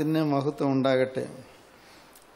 തിരുനാമത്തിന് മഹത്വം ഉണ്ടാകട്ടെ.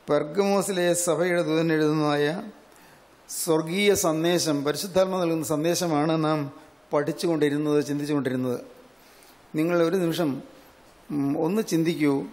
പെർഗമോസിലെ സഭയുടെ ദൂതൻ എഴുതുന്നതായ സ്വർഗീയ സന്ദേശം പരിശുദ്ധാത്മ നൽകുന്ന സന്ദേശമാണ് നാം പഠിച്ചുകൊണ്ടിരുന്നത് ചിന്തിച്ചുകൊണ്ടിരുന്നത്. നിങ്ങൾ ഒരു നിമിഷം ഒന്ന് ചിന്തിക്കൂ.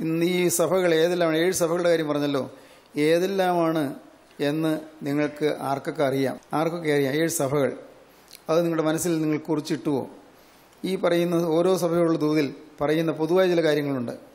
ഇന്ന് ഈ സഭകൾ ഏതെല്ലാമാണ് ഏഴ് സഭകളുടെ കാര്യം പറഞ്ഞല്ലോ. ഏതെല്ലാമാണ് എന്ന് നിങ്ങൾക്ക് ആർക്കൊക്കെ അറിയാം? ആർക്കൊക്കെ അറിയാം? ഏഴ് സഭകൾ. അത് നിങ്ങളുടെ മനസ്സിൽ നിങ്ങൾ കുറിച്ചിട്ടുവോ? ഈ പറയുന്ന ഓരോ സഭയുള്ള തോതിൽ പറയുന്ന പൊതുവായ ചില കാര്യങ്ങളുണ്ട്.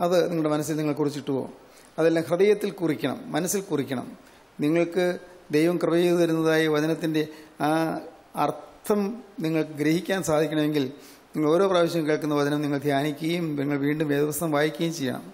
അത് നിങ്ങളുടെ മനസ്സിൽ നിങ്ങൾ കുറിച്ചിട്ടുവോ അതെല്ലാം ഹൃദയത്തിൽ കുറിക്കണം മനസ്സിൽ കുറിക്കണം. നിങ്ങൾക്ക് ദൈവം കൃപ ചെയ്തു തരുന്നതായ വചനത്തിന്റെ ആ അർത്ഥം നിങ്ങൾ ഗ്രഹിക്കാൻ സാധിക്കണമെങ്കിൽ നിങ്ങൾ ഓരോ പ്രാവശ്യം കേൾക്കുന്ന വചനം നിങ്ങൾ ധ്യാനിക്കുകയും നിങ്ങൾ വീണ്ടും വേദപുസ്തകം വായിക്കുകയും ചെയ്യണം.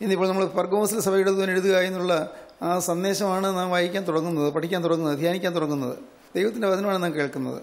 ഇന്നിപ്പോൾ നമ്മൾ പർഗോസിൽ സഭയുടെ തന്നെ എഴുതുക എന്നുള്ള ആ സന്ദേശമാണ് നാം വായിക്കാൻ തുടങ്ങുന്നത് പഠിക്കാൻ തുടങ്ങുന്നത് ധ്യാനിക്കാൻ തുടങ്ങുന്നത്. ദൈവത്തിന്റെ വചനമാണ് നാം കേൾക്കുന്നത്.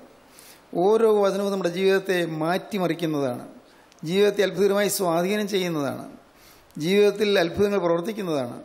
ഓരോ വചനവും നമ്മുടെ ജീവിതത്തെ മാറ്റിമറിക്കുന്നതാണ്. ജീവിതത്തെ അത്ഭുതമായി സ്വാധീനം ചെയ്യുന്നതാണ്. ജീവിതത്തിൽ അത്ഭുതങ്ങൾ പ്രവർത്തിക്കുന്നതാണ്.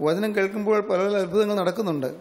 വചനം കേൾക്കുമ്പോൾ പല പല അത്ഭുതങ്ങൾ നടക്കുന്നുണ്ട്.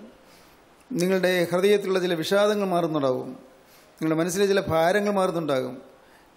നിങ്ങളുടെ ഹൃദയത്തിലുള്ള ചില വിഷാദങ്ങൾ മാറുന്നുണ്ടാകും. നിങ്ങളുടെ മനസ്സിലെ ചില ഭാരങ്ങൾ മാറുന്നുണ്ടാകും.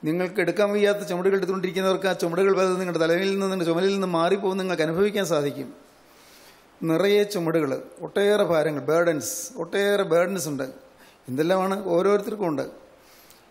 നിങ്ങൾക്ക് എടുക്കാൻ വയ്യാത്ത ചുമടുകൾ എടുത്തുകൊണ്ടിരിക്കുന്നവർക്ക് ആ ചുമടുകൾ പലത് നിങ്ങളുടെ തലയിൽ നിന്ന് നിങ്ങളുടെ ചുമലിൽ നിന്ന് മാറിപ്പോകും നിങ്ങൾക്ക് അനുഭവിക്കാൻ സാധിക്കും. നിറയെ ചുമടുകൾ ഒട്ടേറെ ഭാരങ്ങൾ ബേർഡൻസ് ഒട്ടേറെ ബേർഡൻസ് ഉണ്ട്. എന്തെല്ലാമാണ്? ഓരോരുത്തർക്കും ഉണ്ട്.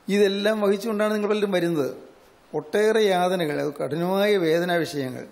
ഇതെല്ലാം വഹിച്ചുകൊണ്ടാണ് നിങ്ങൾ പലരും വരുന്നത്. ഒട്ടേറെ യാതനകൾ അത് കഠിനമായ വേദനാ വിഷയങ്ങൾ.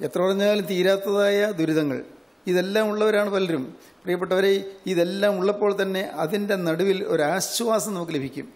എത്ര പറഞ്ഞാലും തീരാത്തതായ ദുരിതങ്ങൾ. ഇതെല്ലാം ഉള്ളവരാണ് പലരും. പ്രിയപ്പെട്ടവരെ ഇതെല്ലാം ഉള്ളപ്പോൾ തന്നെ അതിന്റെ നടുവിൽ ഒരാശ്വാസം നമുക്ക് ലഭിക്കും.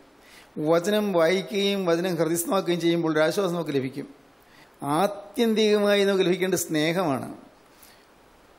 വചനം വായിക്കുകയും വചനം ഹൃദയസ്ഥമാക്കുകയും ചെയ്യുമ്പോൾ ഒരാശ്വാസം നമുക്ക് ലഭിക്കും. ആത്യന്തികമായി നമുക്ക് ലഭിക്കേണ്ട സ്നേഹമാണ്.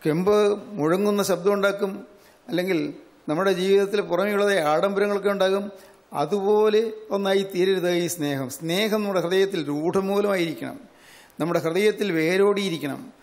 കെമ്പ് മുഴങ്ങുന്ന ശബ്ദമുണ്ടാക്കും അല്ലെങ്കിൽ നമ്മുടെ ജീവിതത്തിൽ പുറമെയുള്ളതായ ആഡംബരങ്ങളൊക്കെ ഉണ്ടാകും. അതുപോലെ ഒന്നായി തീരരുത് ഈ സ്നേഹം. സ്നേഹം നമ്മുടെ ഹൃദയത്തിൽ രൂഢമൂലമായിരിക്കണം. നമ്മുടെ ഹൃദയത്തിൽ വേരോടിയിരിക്കണം.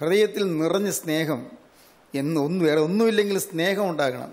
ഹൃദയത്തിൽ നിറഞ്ഞ സ്നേഹം. എന്ന് വേറെ ഒന്നുമില്ലെങ്കിൽ സ്നേഹം ഉണ്ടാകണം.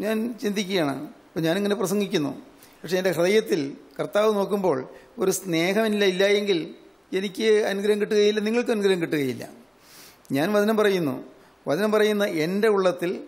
ഞാൻ ചിന്തിക്കുകയാണ്. അപ്പോൾ ഞാനിങ്ങനെ പ്രസംഗിക്കുന്നു. പക്ഷേ എന്റെ ഹൃദയത്തിൽ കർത്താവ് നോക്കുമ്പോൾ ഒരു സ്നേഹമില്ല ഇല്ല എങ്കിൽ എനിക്ക് അനുഗ്രഹം കിട്ടുകയില്ല നിങ്ങൾക്ക് അനുഗ്രഹം കിട്ടുകയില്ല. ഞാൻ വചനം പറയുന്നു. വചനം പറയുന്ന എന്റെ ഉള്ളത്തിൽ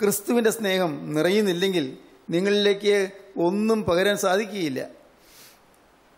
ക്രിസ്തുവിന്റെ സ്നേഹം നിറയുന്നില്ലെങ്കിൽ നിങ്ങളിലേക്ക് ഒന്നും പകരാൻ സാധിക്കുകയില്ല.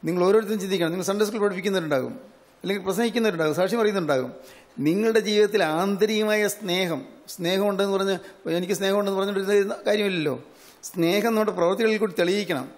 നിങ്ങൾ ഓരോരുത്തരും ചിന്തിക്കണം. നിങ്ങൾ സൺഡേ സ്കൂൾ പഠിപ്പിക്കുന്നവരുണ്ടാകും. അല്ലെങ്കിൽ പ്രസംഗിക്കുന്നവരുണ്ടാകും. സാക്ഷ്യം പറയുന്നുണ്ടാകും നിങ്ങളുടെ ജീവിതത്തിൽ ആന്തരികമായ സ്നേഹം സ്നേഹമുണ്ടെന്ന് പറഞ്ഞ് എനിക്ക് സ്നേഹമുണ്ടെന്ന് പറഞ്ഞുകൊണ്ടിരുന്ന കാര്യമില്ലല്ലോ. സ്നേഹം നമ്മുടെ പ്രവൃത്തികളിൽ കൂടി തെളിയിക്കണം.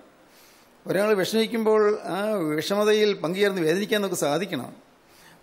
ഒരാൾ വിഷമിക്കുമ്പോൾ ആ വിഷമതയിൽ പങ്കുചേർന്ന് വേദനിക്കാൻ നമുക്ക് സാധിക്കണം.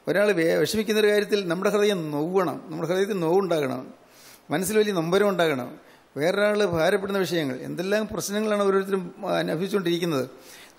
ഒരാൾ വിഷമിക്കുന്ന ഒരു കാര്യത്തിൽ നമ്മുടെ ഹൃദയം നോവണം. നമ്മുടെ ഹൃദയത്തിൽ നോവുണ്ടാകണം. മനസ്സിൽ വലിയ നൊമ്പരം ഉണ്ടാകണം വേറൊരാൾ ഭാരപ്പെടുന്ന വിഷയങ്ങൾ എന്തെല്ലാം പ്രശ്നങ്ങളാണ് ഓരോരുത്തരും അനുഭവിച്ചുകൊണ്ടിരിക്കുന്നത്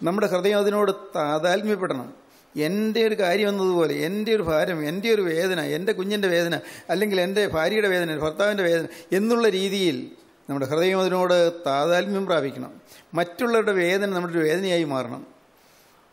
നമ്മുടെ ഹൃദയം അതിനോട് താതാത്മ്യപ്പെടണം. എന്റെ ഒരു കാര്യം എന്നതുപോലെ എന്റെ ഒരു ഭാരം എന്റെ ഒരു വേദന എന്റെ കുഞ്ഞിന്റെ വേദന അല്ലെങ്കിൽ എന്റെ ഭാര്യയുടെ വേദന ഭർത്താവിന്റെ വേദന എന്നുള്ള രീതിയിൽ നമ്മുടെ ഹൃദയം അതിനോട് താതാത്മ്യം പ്രാപിക്കണം. മറ്റുള്ളവരുടെ വേദന നമ്മുടെ ഒരു വേദനയായി മാറണം.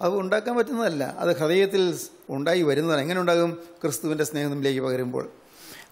അത് ഉണ്ടാക്കാൻ പറ്റുന്നതല്ല. അത് ഹൃദയത്തിൽ ഉണ്ടായി വരുന്നതാണ്. എങ്ങനെ ഉണ്ടാകും? ക്രിസ്തുവിന്റെ സ്നേഹം നമ്മിലേക്ക് പകരുമ്പോൾ.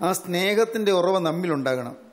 ആ സ്നേഹത്തിന്റെ ഉറവ നമ്മിലുണ്ടാകണം.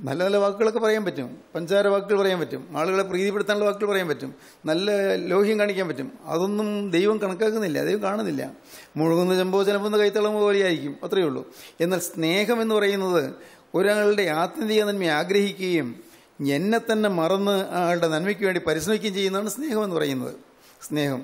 നല്ല നല്ല വാക്കുകളൊക്കെ പറയാൻ പറ്റും. പഞ്ചാര വാക്കുകൾ പറയാൻ പറ്റും. ആളുകളെ പ്രീതിപ്പെടുത്താനുള്ള വാക്കുകൾ പറയാൻ പറ്റും. നല്ല ലോഹ്യം കാണിക്കാൻ പറ്റും. അതൊന്നും ദൈവം കണക്കാക്കുന്നില്ല. ദൈവം കാണുന്നില്ല. മുഴുകുന്ന ചെമ്പോ ചെലമ്പുന്ന കൈത്തളമോ പോലെയായിരിക്കും. അത്രയേ ഉള്ളൂ. എന്നാൽ സ്നേഹം എന്ന് പറയുന്നത് ഒരാളുടെ ആത്മീയ നന്മ ആഗ്രഹിക്കുകയും എന്നെ തന്നെ മറന്ന് ആളുടെ നന്മയ്ക്ക് വേണ്ടി പരിശ്രമിക്കുകയും ചെയ്യുന്നതാണ് സ്നേഹം എന്ന് പറയുന്നത്. സ്നേഹം.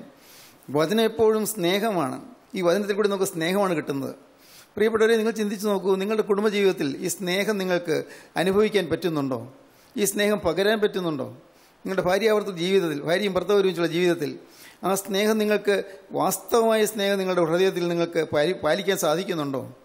വചനം എപ്പോഴും സ്നേഹമാണ്. ഈ വചനത്തിൽ കൂടി നമുക്ക് സ്നേഹമാണ് കിട്ടുന്നത്. പ്രിയപ്പെട്ടവരെ നിങ്ങൾ ചിന്തിച്ചു നോക്കൂ നിങ്ങളുടെ കുടുംബജീവിതത്തിൽ ഈ സ്നേഹം നിങ്ങൾക്ക് അനുഭവിക്കാൻ പറ്റുന്നുണ്ടോ? ഈ സ്നേഹം പകരാൻ പറ്റുന്നുണ്ടോ? നിങ്ങളുടെ ഭാര്യാവർത്ത ജീവിതത്തിൽ ഭാര്യയും ഭർത്താവ് ഒരുമിച്ചുള്ള ജീവിതത്തിൽ ആ സ്നേഹം നിങ്ങൾക്ക് വാസ്തവമായ സ്നേഹം നിങ്ങളുടെ ഹൃദയത്തിൽ നിങ്ങൾക്ക് പാലിക്കാൻ സാധിക്കുന്നുണ്ടോ?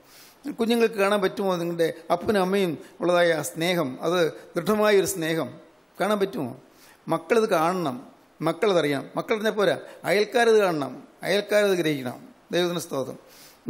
കുഞ്ഞുങ്ങൾക്ക് കാണാൻ പറ്റുമോ? നിങ്ങളുടെ അപ്പനും അമ്മയും ഉള്ളതായ സ്നേഹം അത് ദൃഢമായ ഒരു സ്നേഹം കാണാൻ പറ്റുമോ? മക്കളത് കാണണം മക്കളതറിയണം. മക്കളതിനെ പോരാ അയൽക്കാരത് കാണണം അയൽക്കാരത് ഗ്രഹിക്കണം. ദൈവത്തിന് സ്തോത്രം.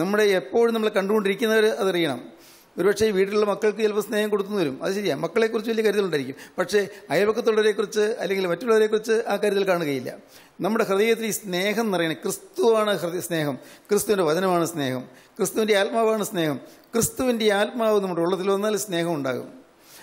നമ്മുടെ എപ്പോഴും നമ്മൾ കണ്ടുകൊണ്ടിരിക്കുന്നവർ അതറിയണം. ഒരുപക്ഷെ വീട്ടിലുള്ള മക്കൾക്ക് ചിലപ്പോൾ സ്നേഹം കൊടുത്തു വരും. അത് ശരിയാണ് മക്കളെക്കുറിച്ച് വലിയ കരുതലുണ്ടായിരിക്കും. പക്ഷേ അയൽപക്കത്തുള്ളവരെക്കുറിച്ച് അല്ലെങ്കിൽ മറ്റുള്ളവരെക്കുറിച്ച് ആ കരുതൽ കാണുകയില്ല. നമ്മുടെ ഹൃദയത്തിൽ ഈ സ്നേഹം നിറയണം. ക്രിസ്തുവാണ് ഹൃദയ സ്നേഹം. ക്രിസ്തുവിന്റെ വചനമാണ് സ്നേഹം. ക്രിസ്തുവിന്റെ ആത്മാവാണ് സ്നേഹം. ക്രിസ്തുവിന്റെ ആത്മാവ് നമ്മുടെ ഉള്ളത്തിൽ വന്നാൽ സ്നേഹം ഉണ്ടാകും.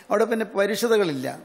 അവിടെ പിന്നെ പരിഷതകളില്ല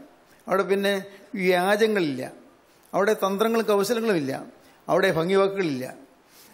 അവിടെ പിന്നെ വ്യാജങ്ങളില്ല. അവിടെ തന്ത്രങ്ങളും കൗശലങ്ങളും ഇല്ല അവിടെ ഭംഗിവാക്കുകളില്ല.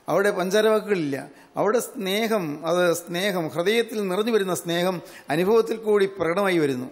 അവിടെ പഞ്ചാരവാക്കുകളില്ല. അവിടെ സ്നേഹം അത് സ്നേഹം ഹൃദയത്തിൽ നിറഞ്ഞു വരുന്ന സ്നേഹം അനുഭവത്തിൽ കൂടി പ്രകടമായി വരുന്നു.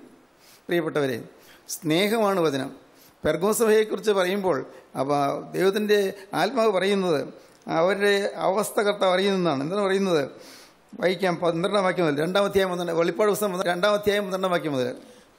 പ്രിയപ്പെട്ടവരെ സ്നേഹമാണ് വചനം. പെർഗോസഭയെക്കുറിച്ച് പറയുമ്പോൾ അപ്പോൾ ദൈവത്തിന്റെ ആത്മാവ് പറയുന്നത് അവരുടെ അവസ്ഥ കർത്താവ് അറിയുന്നതാണ് എന്താണ് പറയുന്നത്? വായിക്കാം പന്ത്രണ്ടാം വാക്യം മുതൽ രണ്ടാം അധ്യായം പന്ത്രണ്ട് വെളിപ്പാട് പുസ്തകം രണ്ടാം അധ്യായം പന്ത്രണ്ടാം വാക്യം മുതൽ.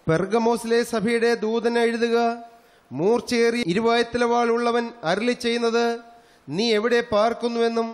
പെർഗമോസിലെ സഭയുടെ ദൂതനെ എഴുതുക മൂർച്ചയേറി ഇരുവായത്തിലവാളുള്ളവൻ അരളി ചെയ്യുന്നത് നീ എവിടെ പാർക്കുന്നുവെന്നും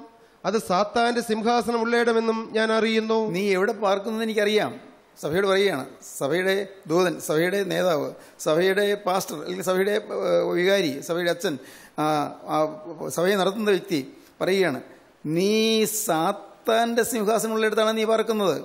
അത് സാത്താന്റെ സിംഹാസനം ഉള്ളയിടമെന്നും ഞാൻ അറിയുന്നു. നീ എവിടെ പാർക്കുന്നത് എനിക്കറിയാം. സഭയോട് പറയുകയാണ്. സഭയുടെ ദൂതൻ സഭയുടെ നേതാവ് സഭയുടെ പാസ്റ്റർ അല്ലെങ്കിൽ സഭയുടെ വികാരി സഭയുടെ അച്ഛൻ സഭയെ നടത്തുന്ന വ്യക്തി പറയുകയാണ് നീ സാത്താന്റെ സിംഹാസനമുള്ളിടത്താണ് നീ പാർക്കുന്നത്.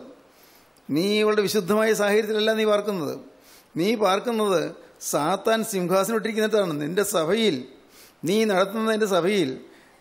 നീ ഇവളുടെ വിശുദ്ധമായ സാഹചര്യത്തിലല്ല നീ പാർക്കുന്നത്. നീ പാർക്കുന്നത് സാത്താൻ സിംഹാസനം ഇട്ടിരിക്കുന്നിടത്താണ്. നിന്റെ സഭയിൽ നീ നടത്തുന്ന നിന്റെ സഭയിൽ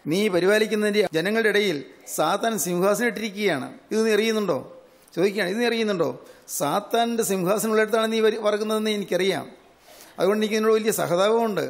നീ പരിപാലിക്കുന്നതിന്റെ ജനങ്ങളുടെ ഇടയിൽ സാത്താൻ സിംഹാസനം ഇട്ടിരിക്കുകയാണ്. ഇത് നീ അറിയുന്നുണ്ടോ? ചോദിക്കുകയാണ് ഇത് നീ അറിയുന്നുണ്ടോ? സാത്താന്റെ സിംഹാസനമുള്ളിടത്താണ് നീ പാർക്കുന്നതെന്ന് എനിക്കറിയാം. അതുകൊണ്ട് എനിക്ക് നിന്നോട് വലിയ സഹതാപമുണ്ട്.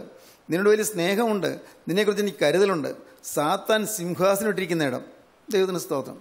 നിന്നോട് വലിയ സ്നേഹമുണ്ട്. നിന്നെക്കുറിച്ച് എനിക്ക് കരുതലുണ്ട്. സാത്താൻ സിംഹാസനം ഇട്ടിരിക്കുന്ന ഇടം ദൈവത്തിന് സ്തോത്രം.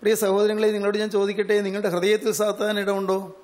പ്രിയ സഹോദരങ്ങളെ നിങ്ങളോട് ഞാൻ ചോദിക്കട്ടെ നിങ്ങളുടെ ഹൃദയത്തിൽ സാത്താൻ ഇടമുണ്ടോ?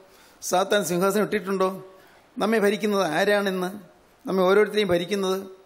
സാത്താൻ സിംഹാസനം ഇട്ടിട്ടുണ്ടോ? നമ്മെ ഭരിക്കുന്നത് ആരാണെന്ന്? നമ്മെ ഓരോരുത്തരെയും ഭരിക്കുന്നത്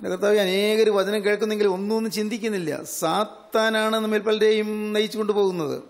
എന്റെ കർത്താവ് അനേകർ വചനം കേൾക്കുന്നെങ്കിൽ ഒന്നും ചിന്തിക്കുന്നില്ല. സാത്താനാണ് നമ്മൾ പലരെയും നയിച്ചു കൊണ്ടുപോകുന്നത്.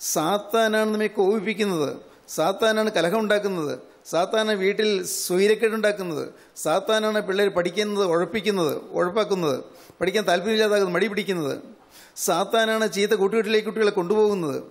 സാത്താനാണ് നമ്മെ കോപിപ്പിക്കുന്നത്. സാത്താനാണ് കലഹം ഉണ്ടാക്കുന്നത്. സാത്താനാണ് വീട്ടിൽ സ്വൈരക്കേടുണ്ടാക്കുന്നത് സാത്താനാണ് പിള്ളേർ പഠിക്കുന്നത് ഉഴപ്പിക്കുന്നത് ഉഴപ്പാക്കുന്നത് പഠിക്കാൻ താല്പര്യമില്ലാതാകുന്നത് മടി പിടിക്കുന്നത്. സാത്താനാണ് ചീത്ത കൂട്ടുകെട്ടിലേക്ക് കുട്ടികളെ കൊണ്ടുപോകുന്നത്.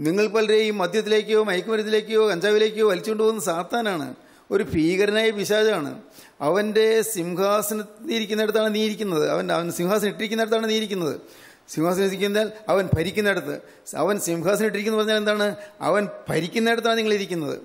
നിങ്ങൾ പലരെയും മദ്യത്തിലേക്കോ മയക്കുമരുന്നിലേക്കോ കഞ്ചാവിലേക്കോ വലിച്ചുകൊണ്ടുപോകുന്നത് സാത്താനാണ്. ഒരു ഭീകരനായ പിശാചാണ്. അവന്റെ സിംഹാസനത്തിൽ ഇരിക്കുന്നിടത്താണ് നീ ഇരിക്കുന്നത്. അവൻ അവൻ സിംഹാസനം ഇട്ടിരിക്കുന്നിടത്താണ് നീ ഇരിക്കുന്നത്. സിംഹാസനം ഇരിക്കുന്നാൽ അവൻ ഭരിക്കുന്നിടത്ത്. അവൻ സിംഹാസനം ഇട്ടിരിക്കുന്നു പറഞ്ഞാൽ എന്താണ്? അവൻ ഭരിക്കുന്നിടത്താണ് നിങ്ങൾ ഇരിക്കുന്നത്.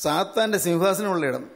സാത്താന്റെ സിംഹാസനമുള്ള ഇടം.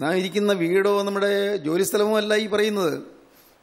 നാം ഇരിക്കുന്ന വീടോ നമ്മുടെ ജോലിസ്ഥലമോ അല്ല ഈ പറയുന്നത്.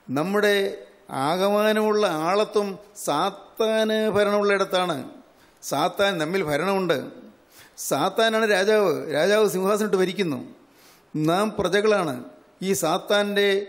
നമ്മുടെ ആകമാനമുള്ള ആളത്വം സാത്താന് ഭരണമുള്ള ഇടത്താണ്. സാത്താൻ നമ്മിൽ ഭരണമുണ്ട്. സാത്താനാണ് രാജാവ്. രാജാവ് സിംഹാസനമിട്ട് ഭരിക്കുന്നു. നാം പ്രജകളാണ്. ഈ സാത്താന്റെ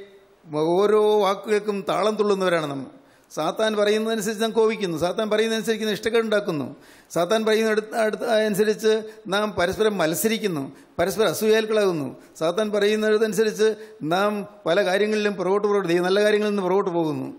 ഓരോ വാക്കുകൾക്കും താളം തുള്ളുന്നവരാണ് നമ്മൾ സാത്താൻ പറയുന്നതനുസരിച്ച് നാം കോപിക്കുന്നു. സാത്താൻ പറയുന്നതനുസരിച്ച് ഇഷ്ടക്കേടുണ്ടാക്കുന്നു സാത്താൻ പറയുന്ന അടുത്ത് അനുസരിച്ച് നാം പരസ്പരം മത്സരിക്കുന്നു. പരസ്പരം അസൂയാൽക്കളാകുന്നു സാത്താൻ പറയുന്നതനുസരിച്ച് നാം പല കാര്യങ്ങളിലും പുറകോട്ട് പുറകോട്ട് ചെയ്യും നല്ല കാര്യങ്ങളിൽ നിന്ന് പുറകോട്ട് പോകുന്നു.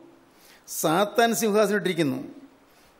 സാത്താൻ സിംഹാസനം ഇട്ടിരിക്കുന്നു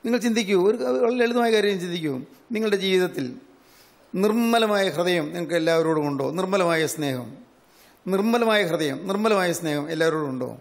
നിങ്ങൾ ചിന്തിക്കൂ. ഒരു വളരെ ലളിതമായ കാര്യം ചിന്തിക്കൂ. നിങ്ങളുടെ ജീവിതത്തിൽ നിർമ്മലമായ ഹൃദയം നിങ്ങൾക്ക് എല്ലാവരോടും ഉണ്ടോ? നിർമ്മലമായ സ്നേഹം. നിർമ്മലമായ ഹൃദയം നിർമ്മലമായ സ്നേഹം എല്ലാവരോടും ഉണ്ടോ?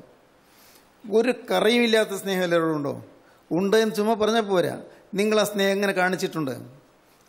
ഒരു കറയുമില്ലാത്ത സ്നേഹം എല്ലാവരോടും ഉണ്ടോ? ഉണ്ട് എന്ന് ചുമ്മാ പറഞ്ഞാൽ പോരാ. നിങ്ങൾ ആ സ്നേഹം എങ്ങനെ കാണിച്ചിട്ടുണ്ട്?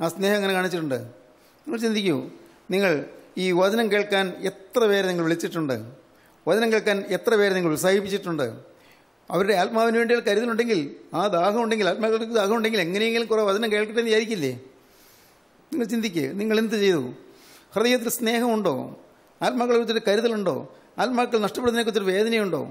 ആ സ്നേഹം എങ്ങനെ കാണിച്ചിട്ടുണ്ട്? നിങ്ങൾ ചിന്തിക്കൂ. നിങ്ങൾ ഈ വചനം കേൾക്കാൻ എത്ര പേരെ നിങ്ങൾ വിളിച്ചിട്ടുണ്ട്? വചനം കേൾക്കാൻ എത്ര പേരെ നിങ്ങൾ ഉത്സാഹിപ്പിച്ചിട്ടുണ്ട്? അവരുടെ ആത്മാവിന് വേണ്ടി കരുതലുണ്ടെങ്കിൽ ആ ദാഹം ഉണ്ടെങ്കിൽ ആത്മാക്കൾക്ക് ദാഹം ഉണ്ടെങ്കിൽ എങ്ങനെയെങ്കിലും കുറേ വചനം കേൾക്കട്ടെ എന്ന് വിചാരിക്കില്ലേ? നിങ്ങൾ ചിന്തിക്കുക നിങ്ങൾ എന്ത് ചെയ്തു? ഹൃദയത്തിൽ സ്നേഹമുണ്ടോ? ആത്മാക്കളെ കുറിച്ചൊരു കരുതലുണ്ടോ? ആത്മാക്കൾ നഷ്ടപ്പെടുന്നതിനെക്കുറിച്ചൊരു വേദനയുണ്ടോ?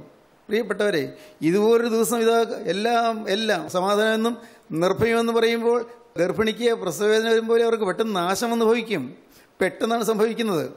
പ്രിയപ്പെട്ടവരെ ഇതുപോലൊരു ദിവസം ഇതാ എല്ലാം എല്ലാം സമാധാനമെന്നും നിർഭയമെന്ന് പറയുമ്പോൾ ഗർഭിണിക്ക് പ്രസവവേദന വരുമ്പോൾ അവർക്ക് പെട്ടെന്ന് നാശം അനുഭവിക്കും പെട്ടെന്നാണ് സംഭവിക്കുന്നത്.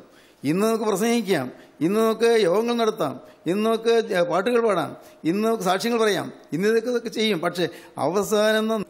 ഇന്ന് നമുക്ക് പ്രസംഗിക്കാം. ഇന്ന് നമുക്ക് യോഗങ്ങൾ നടത്താം. ഇന്ന് നമുക്ക് പാട്ടുകൾ പാടാം. ഇന്ന് നമുക്ക് സാക്ഷ്യങ്ങൾ പറയാം. ഇന്ന് ഇതൊക്കെ ഇതൊക്കെ ചെയ്യും. പക്ഷേ അവസാനം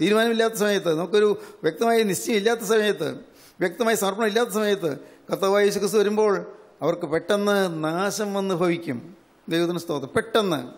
തീരുമാനമില്ലാത്ത സമയത്ത് നമുക്കൊരു വ്യക്തമായ നിശ്ചയമില്ലാത്ത സമയത്ത് വ്യക്തമായ സമർപ്പണം ഇല്ലാത്ത സമയത്ത് കത്തവായ യേശു വരുമ്പോൾ അവർക്ക് പെട്ടെന്ന് നാശം വന്ന് ഭവിക്കും. ദൈവത്തിന് സ്തോത്രം. പെട്ടെന്ന്.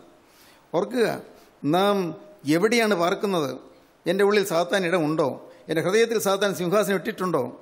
ഓർക്കുക നാം എവിടെയാണ് പാർക്കുന്നത്? എന്റെ ഉള്ളിൽ സാത്താൻ ഇടമുണ്ടോ? എന്റെ ഹൃദയത്തിൽ സാത്താൻ സിംഹാസനം ഇട്ടിട്ടുണ്ടോ?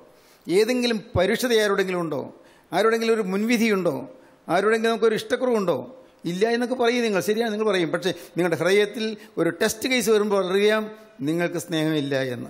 ഏതെങ്കിലും പരുഷത ആരോടെങ്കിലും ഉണ്ടോ? ആരോടെങ്കിലും ഒരു മുൻവിധിയുണ്ടോ? ആരോടെങ്കിലും നമുക്കൊരു ഇഷ്ടക്കുറവുണ്ടോ? ഇല്ല എന്നൊക്കെ പറയും നിങ്ങൾ. ശരിയാണ് നിങ്ങൾ പറയും. പക്ഷേ നിങ്ങളുടെ ഹൃദയത്തിൽ ഒരു ടെസ്റ്റ് കേസ് വരുമ്പോൾ അറിയാം നിങ്ങൾക്ക് സ്നേഹമില്ല എന്ന്.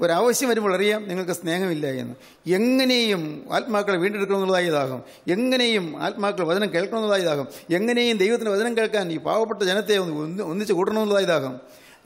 ഒരാവശ്യം വരുമ്പോൾ അറിയാം നിങ്ങൾക്ക് സ്നേഹമില്ല എന്ന്. എങ്ങനെയും ആത്മാക്കളെ വീണ്ടെടുക്കണമെന്നുള്ളതായ ദാഹം എങ്ങനെയും ആത്മാക്കൾ വചനം കേൾക്കണമെന്നുള്ളതായ ദാഹം എങ്ങനെയും ദൈവത്തിന് വചനം കേൾക്കാൻ ഈ പാവപ്പെട്ട ജനത്തെ ഒന്ന് ഒന്ന് ഒന്നിച്ച് കൂട്ടണമെന്നുള്ളതായ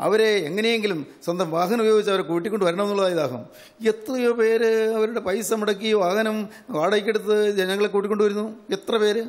അവരെ എങ്ങനെയെങ്കിലും സ്വന്തം വാഹനം ഉപയോഗിച്ച് അവരെ കൂട്ടിക്കൊണ്ട് വരണമെന്നുള്ളതായി ദാഹം. എത്രയോ പേര് അവരുടെ പൈസ മുടക്കി വാഹനം വാടകയ്ക്കെടുത്ത് ജനങ്ങളെ കൂട്ടിക്കൊണ്ടുവരുന്നു എത്ര പേര്?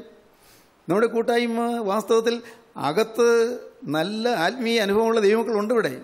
നമ്മുടെ കൂട്ടായ്മ വാസ്തവത്തിൽ അകത്ത് നല്ല ആത്മീയ അനുഭവമുള്ള ദൈവമക്കളുണ്ട് ഇവിടെ.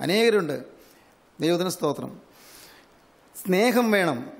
അനേകരുണ്ട്. ദൈവത്തിന് സ്തോത്രം. സ്നേഹം വേണം.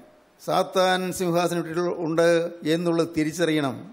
സാത്താൻ സിംഹാസനം ഇട്ടിട്ടുണ്ട് എന്നുള്ളത് തിരിച്ചറിയണം.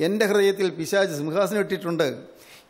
എന്റെ ഹൃദയത്തിൽ പിശാജ് സിംഹാസനം ഇട്ടിട്ടുണ്ട്.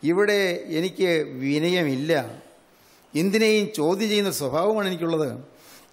ഇവിടെ എനിക്ക് വിനയമില്ല. എന്തിനേയും ചോദ്യം ചെയ്യുന്ന സ്വഭാവമാണ് എനിക്കുള്ളത്.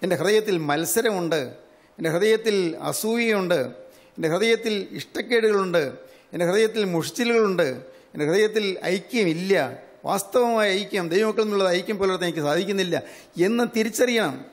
എന്റെ ഹൃദയത്തിൽ മത്സരമുണ്ട്. എന്റെ ഹൃദയത്തിൽ അസൂയയുണ്ട്. എന്റെ ഹൃദയത്തിൽ ഇഷ്ടക്കേടുകളുണ്ട്. എന്റെ ഹൃദയത്തിൽ മുഷിച്ചിലുകളുണ്ട് എന്റെ ഹൃദയത്തിൽ ഐക്യമില്ല. വാസ്തവമായ ഐക്യം ദൈവമക്കളിൽ നിന്നുള്ള ഐക്യം പുലർത്താൻ എനിക്ക് സാധിക്കുന്നില്ല എന്ന് തിരിച്ചറിയണം.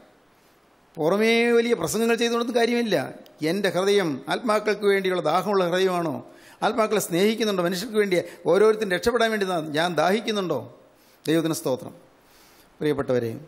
പുറമേ വലിയ പ്രസംഗങ്ങൾ ചെയ്തുകൊണ്ടൊന്നും കാര്യമില്ല. എന്റെ ഹൃദയം ആത്മാക്കൾക്ക് വേണ്ടിയുള്ള ദാഹമുള്ള ഹൃദയമാണോ? ആത്മാക്കളെ സ്നേഹിക്കുന്നുണ്ടോ? മനുഷ്യർക്ക് വേണ്ടി ഓരോരുത്തരും രക്ഷപ്പെടാൻ വേണ്ടി ഞാൻ ദാഹിക്കുന്നുണ്ടോ? ദൈവത്തിന് സ്തോത്രം. പ്രിയപ്പെട്ടവരെ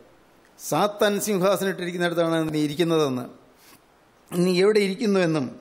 സാത്താൻ സിംഹാസനം ഇട്ടിരിക്കുന്നിടത്താണ് നീ ഇരിക്കുന്നതെന്ന്. നീ എവിടെ ഇരിക്കുന്നുവെന്നും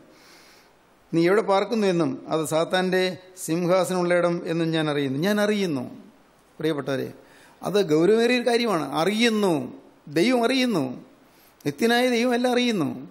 നീ എവിടെ പാർക്കുന്നുവെന്നും അത് സാത്താന്റെ സിംഹാസനമുള്ള ഇടം എന്നും ഞാൻ അറിയുന്നു. ഞാൻ അറിയുന്നു പ്രിയപ്പെട്ടവരെ. അത് ഗൗരവമേറിയ ഒരു കാര്യമാണ്. അറിയുന്നു. ദൈവം അറിയുന്നു. നിത്യനായ ദൈവം എല്ലാം അറിയുന്നു.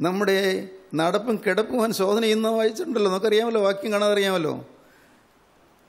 നമ്മുടെ നടപ്പും കിടപ്പും അവൻ ശോധന ചെയ്യുന്ന വായിച്ചിട്ടുണ്ടല്ലോ. നമുക്കറിയാമല്ലോ വാക്യം കാണാതെ അറിയാമല്ലോ.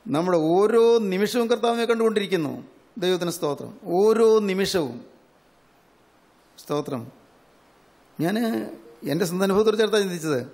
നമ്മുടെ ഓരോ നിമിഷവും കർത്താവിനെ കണ്ടുകൊണ്ടിരിക്കുന്നു. ദൈവത്തിന് സ്തോത്രം. ഓരോ നിമിഷവും സ്തോത്രം. ഞാൻ എന്റെ സ്വന്തം അനുഭവത്തോട് ചേർത്താണ് ചിന്തിച്ചത്.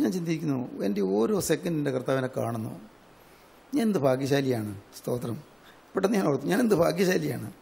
ഞാൻ ചിന്തിക്കുന്നു എന്റെ ഓരോ സെക്കൻഡിന്റെ കർത്താവിനെ കാണുന്നു. ഞാൻ എന്ത് ഭാഗ്യശാലിയാണ്? സ്തോത്രം. പെട്ടെന്ന് ഞാൻ ഓർത്തു ഞാൻ എന്ത് ഭാഗ്യശാലിയാണ്?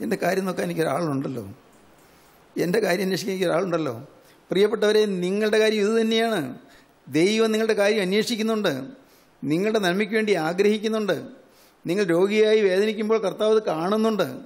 എന്റെ കാര്യം നോക്കാൻ എനിക്ക് ഒരാളുണ്ടല്ലോ എന്റെ കാര്യം അന്വേഷിക്കാൻ എനിക്ക് ഒരാളുണ്ടല്ലോ പ്രിയപ്പെട്ടവരെ നിങ്ങളുടെ കാര്യം ഇത് തന്നെയാണ്. ദൈവം നിങ്ങളുടെ കാര്യം അന്വേഷിക്കുന്നുണ്ട്. നിങ്ങളുടെ നന്മയ്ക്ക് വേണ്ടി ആഗ്രഹിക്കുന്നുണ്ട്. നിങ്ങൾ രോഗിയായി വേദനിക്കുമ്പോൾ കർത്താവ് അത് കാണുന്നുണ്ട്.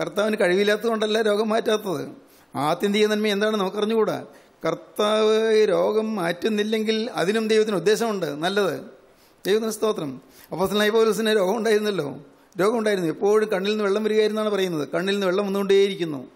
കർത്താവിന് കഴിവില്ലാത്തതുകൊണ്ടല്ല രോഗം മാറ്റാത്തത്. ആത്യന്തിക നന്മ എന്താണ് നമുക്കറിഞ്ഞുകൂടാ. കർത്താവ് രോഗം മാറ്റുന്നില്ലെങ്കിൽ അതിനും ദൈവത്തിന് ഉദ്ദേശമുണ്ട്. നല്ലത്. ദൈവത്തിന് സ്തോത്രം. അപ്പോൾ പൗലോസിന് രോഗം ഉണ്ടായിരുന്നല്ലോ. രോഗം ഉണ്ടായിരുന്നു. എപ്പോഴും കണ്ണിൽ നിന്ന് വെള്ളം വരികയായിരുന്നാണ് പറയുന്നത്. കണ്ണിൽ നിന്ന് വെള്ളം വന്നുകൊണ്ടേയിരിക്കുന്നു.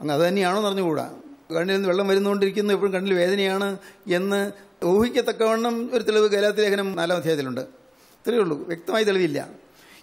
അങ്ങ് അത് തന്നെയാണോ എന്ന് അറിഞ്ഞുകൂടാ. കണ്ണിൽ നിന്ന് വെള്ളം വരുന്നുകൊണ്ടിരിക്കുന്നു. എപ്പോഴും കണ്ണിൽ വേദനയാണ് എന്ന് ഊഹിക്കത്തക്കവണ്ണം ഒരു തെളിവ് ഗലാത്തി ലേഖനം നാലാം അധ്യായത്തിലുണ്ട്. ഇത്രയേ ഉള്ളൂ. വ്യക്തമായി തെളിവില്ല.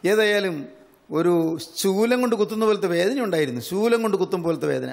ഏതായാലും ഒരു ശൂലം കൊണ്ട് കുത്തുന്ന പോലത്തെ വേദന ഉണ്ടായിരുന്നു. ശൂലം കൊണ്ട് കുത്തും പോലത്തെ വേദന.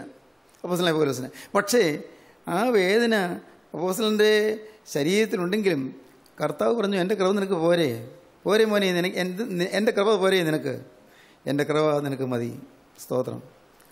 അപ്പോസലായ പോലീസിന്. പക്ഷേ ആ വേദന അപ്പോസലിന്റെ ശരീരത്തിലുണ്ടെങ്കിലും കർത്താവ് പറഞ്ഞു എന്റെ കൃപ നിനക്ക് പോരെ. പോരെ മോനെ നിനക്ക് എന്റെ കൃപ പോരെ നിനക്ക്. എന്റെ കൃപ നിനക്ക് മതി. സ്തോത്രം.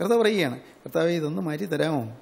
കർത്താവ് പറയുകയാണ് കർത്താവ് ഇതൊന്നും മാറ്റി തരാമോ?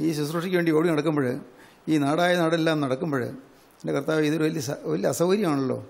ഈ ശുശ്രൂഷയ്ക്ക് വേണ്ടി ഓടി നടക്കുമ്പോൾ ഈ നാടായ നാടെല്ലാം നടക്കുമ്പോൾ എന്റെ കർത്താവ് ഇതൊരു വലിയ വലിയ അസൗകര്യമാണല്ലോ.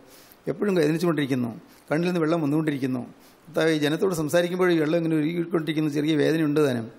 എപ്പോഴും വേദനിച്ചുകൊണ്ടിരിക്കുന്നു. കണ്ണിൽ നിന്ന് വെള്ളം വന്നുകൊണ്ടിരിക്കുന്നു. കർത്താവ് ജനത്തോട് സംസാരിക്കുമ്പോഴും വെള്ളം ഇങ്ങനെ ഒരുക്കിക്കൊണ്ടിരിക്കുന്ന ചെറിയ വേദനയുണ്ട് താനും.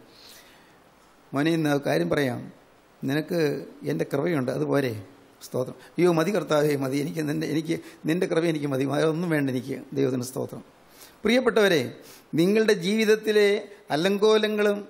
മോനെ ഇന്ന് കാര്യം പറയാം. നിനക്ക് എന്റെ കൃപയുണ്ട് അതുപോരെ സ്തോത്രം. അയ്യോ മതി കർത്താവേ മതി. എനിക്ക് നിന്റെ എനിക്ക് നിന്റെ കൃപ എനിക്ക് മതി അതൊന്നും വേണ്ട എനിക്ക്. ദൈവത്തിന് സ്തോത്രം. പ്രിയപ്പെട്ടവരെ നിങ്ങളുടെ ജീവിതത്തിലെ അലങ്കോലങ്ങളും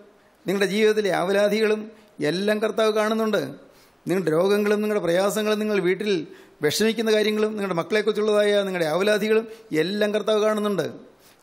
നിങ്ങളുടെ ജീവിതത്തിലെ ആവലാധികളും എല്ലാം കർത്താവ് കാണുന്നുണ്ട്. നിങ്ങളുടെ രോഗങ്ങളും നിങ്ങളുടെ പ്രയാസങ്ങളും നിങ്ങൾ വീട്ടിൽ വിഷമിക്കുന്ന കാര്യങ്ങളും നിങ്ങളുടെ മക്കളെക്കുറിച്ചുള്ളതായ നിങ്ങളുടെ ആവലാധികളും എല്ലാം കർത്താവ് കാണുന്നുണ്ട്.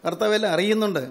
കർത്താവ് എല്ലാം അറിയുന്നുണ്ട്.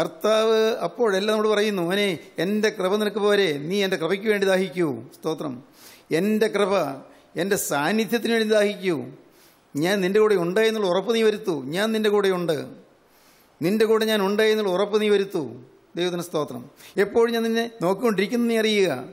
കർത്താവ് അപ്പോഴെല്ലാം നമ്മൾ പറയുന്നു മോനെ എന്റെ കൃപ നിനക്ക് പോരെ. നീ എന്റെ കൃപയ്ക്ക് വേണ്ടി ദാഹിക്കൂ. സ്തോത്രം. എന്റെ കൃപ എന്റെ സാന്നിധ്യത്തിന് വേണ്ടി ദാഹിക്കൂ. ഞാൻ നിന്റെ കൂടെ ഉണ്ട് എന്നുള്ള ഉറപ്പ് നീ വരുത്തൂ. ഞാൻ നിന്റെ കൂടെ ഉണ്ട്. നിന്റെ കൂടെ ഞാൻ ഉണ്ട് എന്നുള്ള ഉറപ്പ് നീ വരുത്തൂ. ദൈവത്തിന് സ്തോത്രം. എപ്പോഴും ഞാൻ നിന്നെ നോക്കിക്കൊണ്ടിരിക്കുന്നു നീ അറിയുക.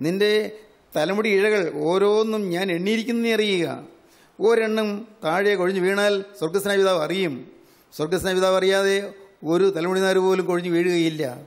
നിന്റെ തലമുടി ഇഴകൾ ഓരോന്നും ഞാൻ എണ്ണിയിരിക്കുന്നു നീ അറിയുക. ഒരെണ്ണം താഴെ കൊഴിഞ്ഞു വീണാൽ സ്വർഗസ്നായ പിതാവ് അറിയും. സ്വർഗസ്നായ പിതാവ് അറിയാതെ ഒരു തലമുടി നാര് പോലും കൊഴിഞ്ഞു വീഴുകയില്ല.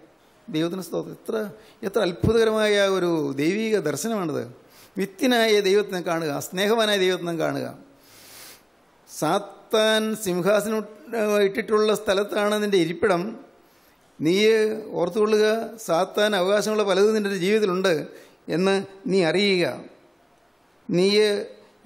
ദൈവത്തിന് സ്തോത്രം. എത്ര എത്ര അത്ഭുതകരമായ ഒരു ദൈവിക ദർശനമാണിത്. വിത്തിനായ ദൈവത്തിനെ കാണുക സ്നേഹവാനായ ദൈവത്തിനെ കാണുക. സാത്താൻ സിംഹാസനം ഇട്ടിട്ടുള്ള സ്ഥലത്താണ് നിന്റെ ഇരിപ്പിടം. നീ ഓർത്തുകൊള്ളുക സാത്താൻ അവകാശമുള്ള പലതും നിന്റെ ജീവിതത്തിലുണ്ട്. എന്ന് നീ അറിയുക. നീ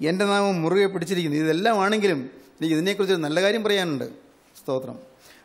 എന്റെ നാമം മുറുകെ പിടിച്ചിരിക്കുന്നു. ഇതെല്ലാം ആണെങ്കിലും എനിക്ക് ഇതിനെക്കുറിച്ച് നല്ല കാര്യം പറയാനുണ്ട്. സ്തോത്രം.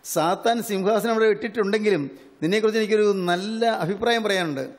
സാത്താൻ സിംഹാസനം അവിടെ ഇട്ടിട്ടുണ്ടെങ്കിലും നിന്നെക്കുറിച്ച് എനിക്കൊരു നല്ല അഭിപ്രായം പറയാനുണ്ട്.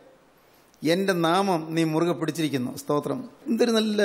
എന്റെ നാമം നീ മുറുകെ പിടിച്ചിരിക്കുന്നു. സ്തോത്രം. എന്തൊരു നല്ല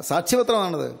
സാക്ഷ്യപത്രമാണത്.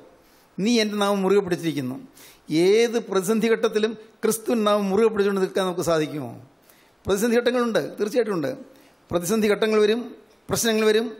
നീ എന്റെ നാമം മുറുകെ പിടിച്ചിരിക്കുന്നു. ഏത് പ്രതിസന്ധി ഘട്ടത്തിലും ക്രിസ്തുവിൻ നാമം മുറുകെ പിടിച്ചുകൊണ്ട് നിൽക്കാൻ നമുക്ക് സാധിക്കുമോ? പ്രതിസന്ധി ഘട്ടങ്ങളുണ്ട്. തീർച്ചയായിട്ടും ഉണ്ട്. പ്രതിസന്ധി ഘട്ടങ്ങൾ വരും പ്രശ്നങ്ങൾ വരും.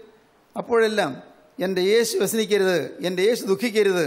അപ്പോഴെല്ലാം എന്റെ യേശു വ്യസനിക്കരുത് എന്റെ യേശു ദുഃഖിക്കരുത്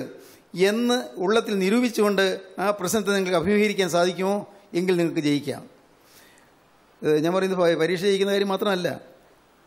എന്ന് ഉള്ളത്തിൽ നിരൂപിച്ചുകൊണ്ട് ആ പ്രശ്നത്തെ നിങ്ങൾക്ക് അഭിമുഖീകരിക്കാൻ സാധിക്കുമോ? എങ്കിൽ നിങ്ങൾക്ക് ജയിക്കാം. ഞാൻ പറയുന്നത് പരീക്ഷ ജയിക്കുന്ന കാര്യം മാത്രമല്ല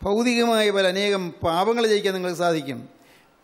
ഭൗതികമായ പല അനേകം പാപങ്ങൾ ജയിക്കാൻ നിങ്ങൾക്ക് സാധിക്കും.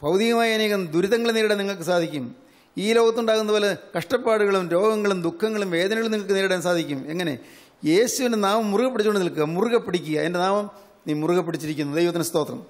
ഭൗതികമായ അനേകം ദുരിതങ്ങൾ നേരിടാൻ നിങ്ങൾക്ക് സാധിക്കും. ഈ ലോകത്തുണ്ടാകുന്ന പല കഷ്ടപ്പാടുകളും രോഗങ്ങളും ദുഃഖങ്ങളും വേദനകളും നിങ്ങൾക്ക് നേരിടാൻ സാധിക്കും. എങ്ങനെ? യേശുവിന്റെ നാമം മുറുകെ പിടിച്ചുകൊണ്ട് നിൽക്കുക മുറുകെ പിടിക്കുക. എന്റെ നാമം നീ മുറുകെ പിടിച്ചിരിക്കുന്നു. ദൈവത്തിന് സ്തോത്രം.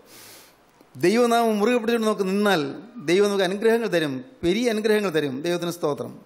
ദൈവനാമം മുറുകെ പിടിച്ചുകൊണ്ട് നമുക്ക് നിന്നാൽ ദൈവം നമുക്ക് അനുഗ്രഹങ്ങൾ തരും പെരിയ അനുഗ്രഹങ്ങൾ തരും. ദൈവത്തിന് സ്തോത്രം.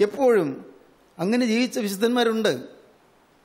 എപ്പോഴും അങ്ങനെ ജീവിച്ച വിശുദ്ധന്മാരുണ്ട്.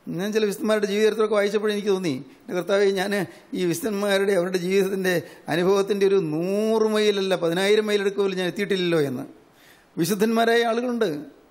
ഞാൻ ചില വിശുദ്ധന്മാരുടെ ജീവിതത്തിലൊക്കെ വായിച്ചപ്പോൾ എനിക്ക് തോന്നി എന്റെ കർത്താവ് ഞാൻ ഈ വിശുദ്ധന്മാരുടെ അവരുടെ ജീവിതത്തിന്റെ അനുഭവത്തിന്റെ ഒരു നൂറ് മൈലല്ല പതിനായിരം മൈൽ എടുക്കുമല്ലോ ഞാൻ എത്തിയിട്ടില്ലല്ലോ എന്ന്. വിശുദ്ധന്മാരായ ആളുകളുണ്ട്.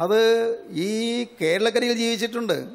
അത് ഈ കേരളക്കരയിൽ ജീവിച്ചിട്ടുണ്ട്.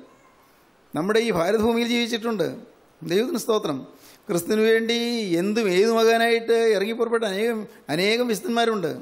നമ്മുടെ ഈ ഭാരതഭൂമിയിൽ ജീവിച്ചിട്ടുണ്ട്. ദൈവത്തിന് സ്തോത്രം. ക്രിസ്തുവിന് വേണ്ടി എന്തും ഏതു മകാനായിട്ട് ഇറങ്ങിപ്പുറപ്പെട്ട അനേകം അനേകം വിശുദ്ധന്മാരുണ്ട്.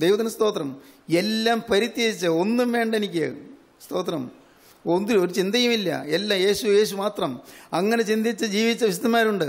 ദൈവത്തിന് സ്തോത്രം. എല്ലാം പരിത്യജിച്ച് ഒന്നും വേണ്ട എനിക്ക്. സ്തോത്രം. ഒന്നിനും ഒരു ചിന്തയുമില്ല. എല്ലാം യേശു യേശു മാത്രം. അങ്ങനെ ചിന്തിച്ച് ജീവിച്ച വിശുദ്ധന്മാരുണ്ട്.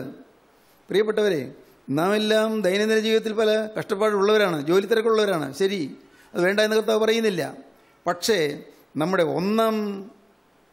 പ്രിയപ്പെട്ടവരെ നാം എല്ലാം ദൈനംദിന ജീവിതത്തിൽ പല കഷ്ടപ്പാടുള്ളവരാണ്. ജോലി തിരക്കുള്ളവരാണ് ശരി. അത് വേണ്ട എന്ന് കർത്താവ് പറയുന്നില്ല. പക്ഷേ നമ്മുടെ ഒന്നാം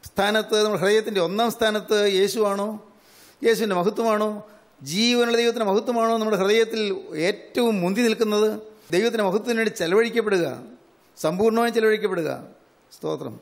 സ്ഥാനത്ത് നമ്മുടെ ഹൃദയത്തിന്റെ ഒന്നാം സ്ഥാനത്ത് യേശുവാണോ? യേശുവിന്റെ മഹത്വമാണോ? ജീവനുള്ള ദൈവത്തിന്റെ മഹത്വമാണോ? നമ്മുടെ ഹൃദയത്തിൽ ഏറ്റവും മുന്തി നിൽക്കുന്നത് ദൈവത്തിന്റെ മഹത്വത്തിന് വേണ്ടി ചെലവഴിക്കപ്പെടുക സമ്പൂർണമായി ചെലവഴിക്കപ്പെടുക. സ്തോത്രം.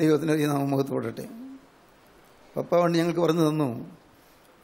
ദൈവത്തിന്റെ ഈ നാമം മഹത്വപ്പെടട്ടെ. പപ്പ കൊണ്ട് ഞങ്ങൾക്ക് പറഞ്ഞു തന്നു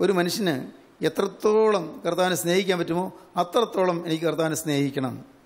ഒരു മനുഷ്യന് എത്രത്തോളം കർത്താവിനെ സ്നേഹിക്കാൻ പറ്റുമോ അത്രത്തോളം എനിക്ക് കർത്താവിനെ സ്നേഹിക്കണം.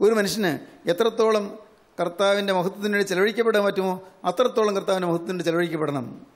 ഒരു മനുഷ്യന് എത്രത്തോളം കർത്താവിന്റെ മഹത്വത്തിന് വേണ്ടി ചെലവഴിക്കപ്പെടാൻ പറ്റുമോ അത്രത്തോളം കർത്താവിന്റെ മഹത്വത്തിന് വേണ്ടി ചെലവഴിക്കപ്പെടണം.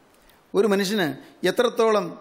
ഒരു മനുഷ്യന് എത്രത്തോളം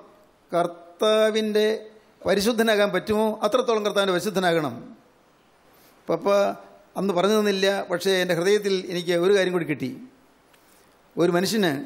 കർത്താവിന്റെ പരിശുദ്ധനാകാൻ പറ്റുമോ അത്രത്തോളം കർത്താവിന്റെ പരിശുദ്ധനാകണം. പപ്പ അന്ന് പറഞ്ഞു തന്നില്ല പക്ഷേ എന്റെ ഹൃദയത്തിൽ എനിക്ക് ഒരു കാര്യം കൂടി കിട്ടി. ഒരു മനുഷ്യന്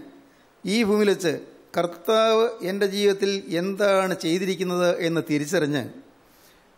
ഈ ഭൂമിയിൽ വെച്ച് കർത്താവ് എന്റെ ജീവിതത്തിൽ എന്താണ് ചെയ്തിരിക്കുന്നത് എന്ന് തിരിച്ചറിഞ്ഞ്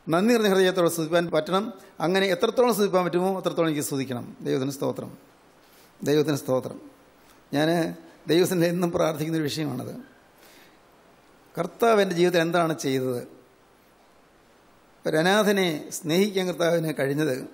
നന്ദി നിറഞ്ഞ ഹൃദയത്തോടെ സ്തുതിപ്പാൻ പറ്റണം. അങ്ങനെ എത്രത്തോളം സ്തുതിപ്പാൻ പറ്റുമോ അത്രത്തോളം എനിക്ക് സ്തുതിക്കണം. ദൈവത്തിന് സ്തോത്രം. ദൈവത്തിന് സ്തോത്രം. ഞാൻ ദൈവത്തിന്റെ എന്നും പ്രാർത്ഥിക്കുന്ന ഒരു വിഷയമാണത്. കർത്താവ് എന്റെ ജീവിതത്തിൽ എന്താണ് ചെയ്തത്? ഒരനാഥനെ സ്നേഹിക്കാൻ കർത്താവിന് കഴിഞ്ഞത്?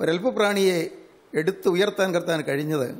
ഒരൽപ്പപ്രാണിയെ എടുത്ത് ഉയർത്താൻ കർത്താവിന് കഴിഞ്ഞത്?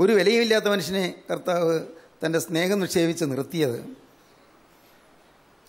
ഒരു വിലയുമില്ലാത്ത മനുഷ്യനെ കർത്താവ് തന്റെ സ്നേഹം നിക്ഷേപിച്ച് നിർത്തിയത്?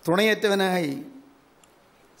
തുണയേറ്റവനായി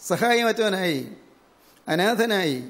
സഹായമറ്റവനായി അനാഥനായി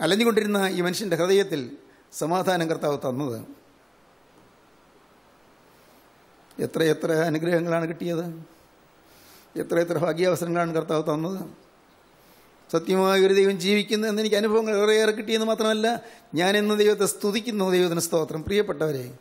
അലഞ്ഞുകൊണ്ടിരുന്ന ഈ മനുഷ്യന്റെ ഹൃദയത്തിൽ സമാധാനം കർത്താവ് തന്നത്. എത്രയെത്ര എത്ര അനുഗ്രഹങ്ങളാണ് കിട്ടിയത്. എത്രയെത്ര എത്ര ഭാഗ്യാവസരങ്ങളാണ് കർത്താവ് തന്നത്. സത്യമായ ഒരു ദൈവം ജീവിക്കുന്നു എന്ന് എനിക്ക് അനുഭവങ്ങൾ ഏറെയേറെ കിട്ടിയെന്ന് മാത്രമല്ല ഞാൻ എന്ന ദൈവത്തെ സ്തുതിക്കുന്നു ദൈവത്തിന് സ്തോത്രം. പ്രിയപ്പെട്ടവരെ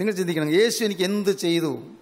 നിങ്ങൾ ചിന്തിക്കണം യേശു എനിക്ക് എന്ത് ചെയ്തു?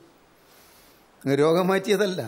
നിങ്ങൾ രോഗം മാറ്റിയതല്ല.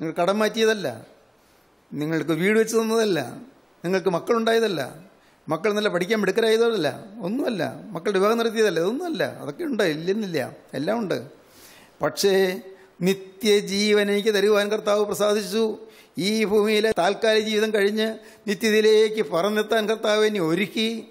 നിങ്ങൾ കടം മാറ്റിയതല്ല. നിങ്ങൾക്ക് വീട് വെച്ച് തന്നതല്ല. നിങ്ങൾക്ക് മക്കളുണ്ടായതല്ല. മക്കൾ നല്ല പഠിക്കാൻ മിടുക്കരായതല്ല. ഒന്നുമല്ല. മക്കളുടെ വിവാഹം നടത്തിയതല്ല. ഇതൊന്നുമല്ല. അതൊക്കെ ഉണ്ട്. ഇല്ലെന്നില്ല എല്ലാം ഉണ്ട്. പക്ഷേ നിത്യജീവൻ എനിക്ക് തരുവാൻ കർത്താവ് പ്രസാദിച്ചു. ഈ ഭൂമിയിലെ താൽക്കാലിക ജീവിതം കഴിഞ്ഞ് നിത്യതയിലേക്ക് കർത്താവ് എന്നെ ഒരുക്കി.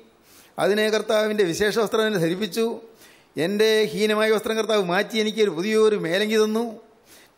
അതിനെ കർത്താവിന്റെ വിശേഷ വസ്ത്രം എന്നെ ധരിപ്പിച്ചു. എന്റെ ഹീനമായ വസ്ത്രം കർത്താവ് മാറ്റി എനിക്ക് ഒരു പുതിയൊരു മേലങ്കി തന്നു.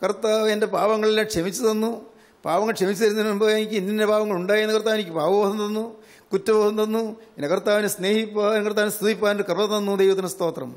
കർത്താവ് എന്റെ പാവങ്ങളെല്ലാം ക്ഷമിച്ചു തന്നു. പാവങ്ങൾ ക്ഷമിച്ചു തരുന്നതിന് മുമ്പ് എനിക്ക് ഇന്നിന്റെ പാവങ്ങൾ ഉണ്ടായെന്ന് കർത്താവ് എനിക്ക് പാവബോധം തന്നു കുറ്റബോധം തന്നു. എന്നെ കർത്താവിനെ സ്നേഹിപ്പാൻ കർത്താവിനെ സ്തുതിപ്പാൻ കൃപ തന്നു. ദൈവത്തിന് സ്തോത്രം.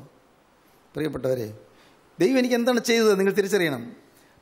പ്രിയപ്പെട്ടവരെ ദൈവം എനിക്ക് എന്താണ് ചെയ്തത് നിങ്ങൾ തിരിച്ചറിയണം.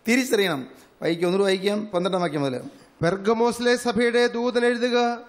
തിരിച്ചറിയണം. വായിക്കാം ഒന്നുകൂടി വായിക്കാം. പന്ത്രണ്ടാം വാക്യം മുതൽ പെർഗമോസിലെ സഭയുടെ ദൂതൻ എഴുതുക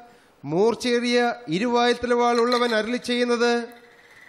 മൂർച്ചേറിയ ഇരുവായത്തിലവാളുള്ളവൻ അരളി ചെയ്യുന്നത്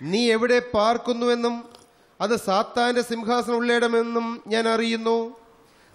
നീ എവിടെ പാർക്കുന്നുവെന്നും അത് സാത്താന്റെ സിംഹാസനം ഉള്ളിടമെന്നും ഞാൻ അറിയുന്നു.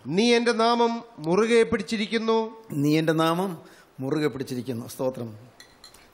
നീ എന്റെ നാമം മുറുകെ പിടിച്ചിരിക്കുന്നു. നീ എന്റെ നാമം മുറുകെ പിടിച്ചിരിക്കുന്നു. സ്തോത്രം.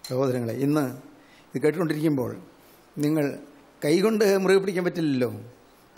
സഹോദരങ്ങളെ ഇന്ന് ഇത് കേട്ടുകൊണ്ടിരിക്കുമ്പോൾ നിങ്ങൾ കൈകൊണ്ട് മുറുകെ പിടിക്കാൻ പറ്റില്ലല്ലോ.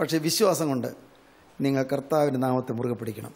പക്ഷേ വിശ്വാസം കൊണ്ട് നിങ്ങൾ കർത്താവിന്റെ നാമത്തെ മുറുകെ പിടിക്കണം.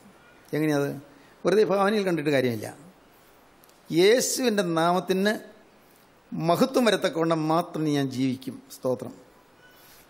എങ്ങനെയത് വെറുതെ ഭാവനയിൽ കണ്ടിട്ട് കാര്യമില്ല. യേശുവിന്റെ നാമത്തിന് മഹത്വം വരത്തക്കൊണ്ട് മാത്രം ഞാൻ ജീവിക്കും. സ്തോത്രം.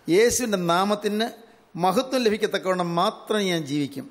യേശുവിന്റെ നാമത്തിന് മഹത്വം ലഭിക്കത്തക്കവണ്ണം മാത്രം ഞാൻ ജീവിക്കും.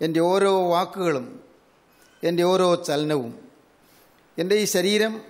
എന്റെ ഓരോ വാക്കുകളും എന്റെ ഓരോ ചലനവും എന്റെ ഈ ശരീരം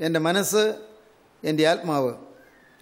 എന്റെ മനസ്സ് എന്റെ ആത്മാവ്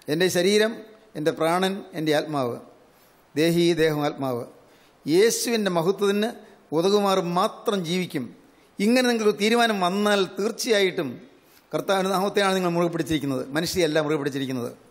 എന്റെ ശരീരം എന്റെ പ്രാണൻ എന്റെ ആത്മാവ് ദേഹി ദേഹം ആത്മാവ്. യേശുവിന്റെ മഹത്വത്തിന് ഉതകുമാർ മാത്രം ജീവിക്കും. ഇങ്ങനെ നിങ്ങൾക്ക് തീരുമാനം വന്നാൽ തീർച്ചയായിട്ടും കർത്താവിന്റെ നാമത്തെയാണ് നിങ്ങൾ മുറുകെ പിടിച്ചിരിക്കുന്നത്. മനുഷ്യയല്ല മുറുകെ പിടിച്ചിരിക്കുന്നത്.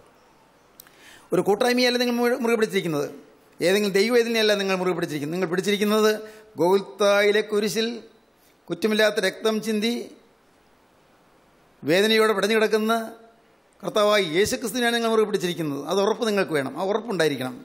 ഒരു കൂട്ടായ്മയല്ല നിങ്ങൾ മുറുകെ പിടിച്ചിരിക്കുന്നത് ഏതെങ്കിലും ദൈവവേദനയല്ല നിങ്ങൾ മുറുകെ പിടിച്ചിരിക്കുന്നത് നിങ്ങൾ പിടിച്ചിരിക്കുന്നത് ഗോകുൽത്തായിലെ കുരിശിൽ കുറ്റമില്ലാത്ത രക്തം ചിന്തി വേദനയോടെ പടഞ്ഞു കിടക്കുന്ന കർത്താവായി യേശുക്രിസ്തുവിനാണ് നിങ്ങൾ മുറുകെ പിടിച്ചിരിക്കുന്നത് അത് ഉറപ്പ് നിങ്ങൾക്ക് വേണം. ആ ഉറപ്പുണ്ടായിരിക്കണം.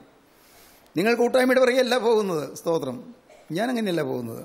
നിങ്ങൾ കൂട്ടായ്മയുടെ പുറകെയല്ല പോകുന്നത്. സ്തോത്രം. ഞാൻ അങ്ങനെയല്ല പോകുന്നത്.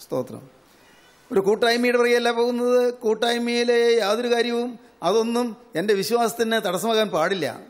സ്തോത്രം. ഒരു കൂട്ടായ്മയുടെ പുറകെയല്ല പോകുന്നത്. കൂട്ടായ്മയിലെ യാതൊരു കാര്യവും അതൊന്നും എന്റെ വിശ്വാസത്തിന് തടസ്സമാകാൻ പാടില്ല.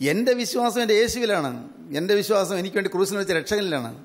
എന്റെ വിശ്വാസം എന്റെ യേശുവിലാണ്. എന്റെ വിശ്വാസം എനിക്ക് വേണ്ടി ക്രൂസിന് വെച്ച രക്ഷകനിലാണ്.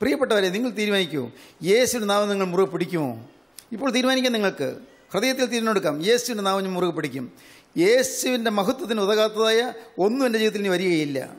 പ്രിയപ്പെട്ടവരെ നിങ്ങൾ തീരുമാനിക്കൂ. യേശുവിന്റെ നാവം നിങ്ങൾ മുറുകെ പിടിക്കുമോ? ഇപ്പോൾ തീരുമാനിക്കാം നിങ്ങൾക്ക്. ഹൃദയത്തിൽ തീരുമാനമെടുക്കാം യേശുവിന്റെ നാവം ഞാൻ മുറുകെ പിടിക്കും. യേശുവിന്റെ മഹത്വത്തിന് ഉതകാത്തതായ ഒന്നും എന്റെ ജീവിതത്തിൽ ഇനി വരികയില്ല.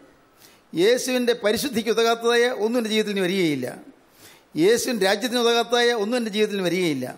യേശുവിന്റെ പരിശുദ്ധിക്ക് ഉതകാത്തതായ ഒന്നും എന്റെ ജീവിതത്തിൽ ഇനി വരികയില്ല. യേശുവിന്റെ രാജ്യത്തിന് ഉതകാത്തതായ ഒന്നും എന്റെ ജീവിതത്തിൽ വരികയില്ല.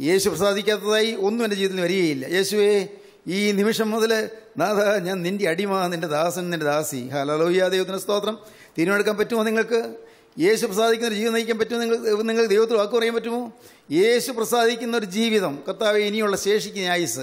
യേശു പ്രസാദിക്കാത്തതായി ഒന്നും എന്റെ ജീവിതത്തിൽ വരികയില്ല. യേശുവേ ഈ നിമിഷം മുതൽ നാഥ ഞാൻ നിന്റെ അടിമ നിന്റെ ദാസൻ നിന്റെ ദാസി. ഹലോയ ദൈവത്തിന് സ്തോത്രം. തീരുമാനമെടുക്കാൻ പറ്റുമോ നിങ്ങൾക്ക്? യേശു പ്രസാദിക്കുന്ന ഒരു ജീവിതം നയിക്കാൻ പറ്റുമോ നിങ്ങൾ നിങ്ങൾ ദൈവത്തിൽ വാക്ക് പറയാൻ പറ്റുമോ? യേശു പ്രസാദിക്കുന്ന ഒരു ജീവിതം. കർത്താവെ ഇനിയുള്ള ശേഷിക്കുന്ന ആയുസ്.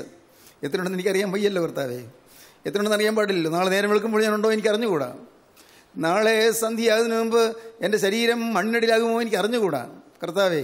എത്രയുണ്ടെന്ന് എനിക്കറിയാൻ വയ്യല്ലോ കർത്താവെ. എത്രയുണ്ടെന്ന് അറിയാൻ പാടില്ലല്ലോ. നാളെ നേരം വെളുക്കുമ്പോൾ ഞാനുണ്ടോ എനിക്ക് അറിഞ്ഞുകൂടാ നാളെ സന്ധ്യയാകുന്നതിന് മുമ്പ് എന്റെ ശരീരം മണ്ണിടിലാകുമോ എനിക്ക് അറിഞ്ഞുകൂടാ കർത്താവേ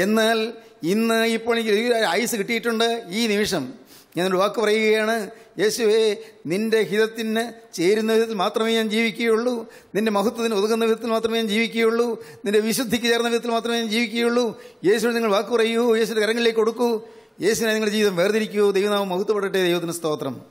എന്നാൽ ഇന്ന് ഇപ്പോൾ എനിക്ക് ആയുസ് കിട്ടിയിട്ടുണ്ട് ഈ നിമിഷം. ഞാനൊരു വാക്ക് പറയുകയാണ് യേശുവേ നിന്റെ ഹിതത്തിന് ചേരുന്ന വിധത്തിൽ മാത്രമേ ഞാൻ ജീവിക്കുകയുള്ളൂ. നിന്റെ മഹത്വത്തിന് ഒതുങ്ങുന്ന വിധത്തിൽ മാത്രമേ ഞാൻ ജീവിക്കുകയുള്ളൂ. നിന്റെ വിശുദ്ധിക്ക് ചേർന്ന വിധത്തിൽ മാത്രമേ ഞാൻ ജീവിക്കുകയുള്ളൂ. യേശുവിന് നിങ്ങൾ വാക്ക് പറയൂ യേശുവിന്റെ കരങ്ങളിലേക്ക് കൊടുക്കൂ. യേശുവിനെ നിങ്ങളുടെ ജീവിതം വേർതിരിക്കൂ. ദൈവനാമം മഹത്വപ്പെടട്ടെ. ദൈവത്തിന് സ്തോത്രം.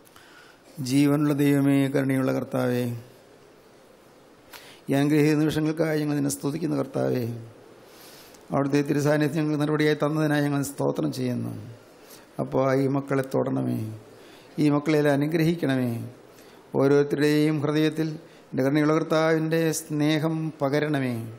ജീവനുള്ള ദൈവമേ കരുണയുള്ള കർത്താവേ ഈ അനുഗ്രഹീത നിമിഷങ്ങൾക്കായി ഞങ്ങൾ നിന്നെ സ്തുതിക്കുന്ന കർത്താവേ. അവിടുത്തെ തിരുസാന്നിധ്യം ഞങ്ങൾ നടപടിയായി തന്നതിനായി ഞങ്ങൾ സ്തോത്രം ചെയ്യുന്നു. അപ്പോൾ ഈ മക്കളെ തൊടണമേ. ഈ മക്കളെ അനുഗ്രഹിക്കണമേ. ഓരോരുത്തരുടെയും ഹൃദയത്തിൽ എന്റെ കരുണയുള്ള കർത്താവിന്റെ സ്നേഹം പകരണമേ.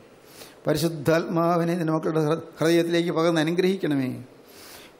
പരിശുദ്ധാത്മാവിനെ നിന്റെ മക്കളുടെ ഹൃദയത്തിലേക്ക് പകർന്ന് അനുഗ്രഹിക്കണമേ.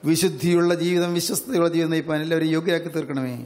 വിശുദ്ധിയുള്ള ജീവിതം വിശ്വസ്തയുള്ള ജീവിതം ഇപ്പം എല്ലാവരും യോഗ്യരാക്കി തീർക്കണമേ.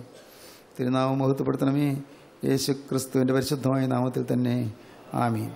തിരുനാമം മഹത്വപ്പെടുത്തണമേ. യേശു ക്രിസ്തുവിന്റെ പരിശുദ്ധമായ നാമത്തിൽ തന്നെ. ആമീൻ.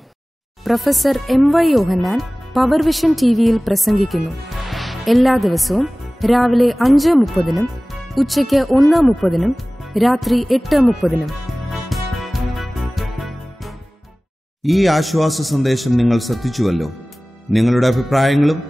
Professor M Y Yohannan Power Vision T വിയിൽ പ്രസംഗിക്കുന്നു. എല്ലാ ദിവസവും രാവിലെ അഞ്ച് മുപ്പതിനും ഉച്ചയ്ക്ക് ഒന്ന് മുപ്പതിനും രാത്രി എട്ട് മുപ്പതിനും. ഈ ആശ്വാസ സന്ദേശം നിങ്ങൾ ശ്രദ്ധിച്ചുവല്ലോ. നിങ്ങളുടെ അഭിപ്രായങ്ങളും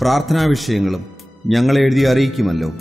പ്രാർത്ഥനാ വിഷയങ്ങളും ഞങ്ങളെ എഴുതി അറിയിക്കുമല്ലോ.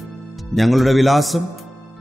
ഞങ്ങളുടെ വിലാസം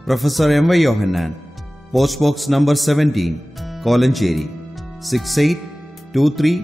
professor M Y Yohannan post box number seventeen Kolenchery six eight two three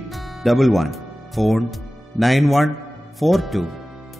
double one phone nine one four two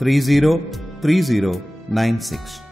three zero three zero nine six